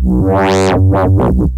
Wow.